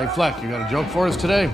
Hey, Fleck, you got a joke for us today?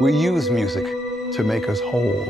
We use music to make us whole,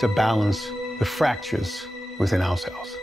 to balance the fractures within ourselves.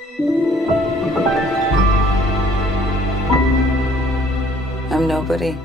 I'm nobody.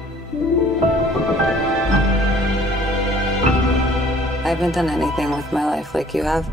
Haven't done anything with my life like you have.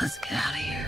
Let's get out of here.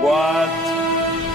What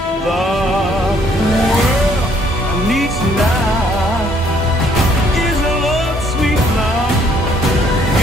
the world needs now is a love, sweet love.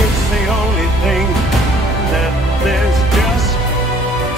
It's the only thing that there's just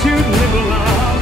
now is love.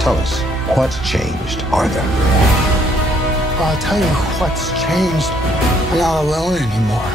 Tell us, what's changed, Arthur? I'll tell you what's changed. I'm not alone anymore.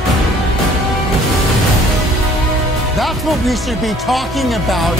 That's what we should be talking about.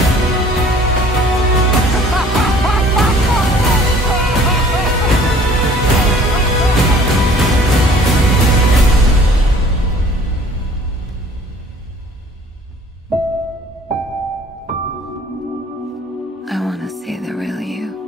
I want to see the real you.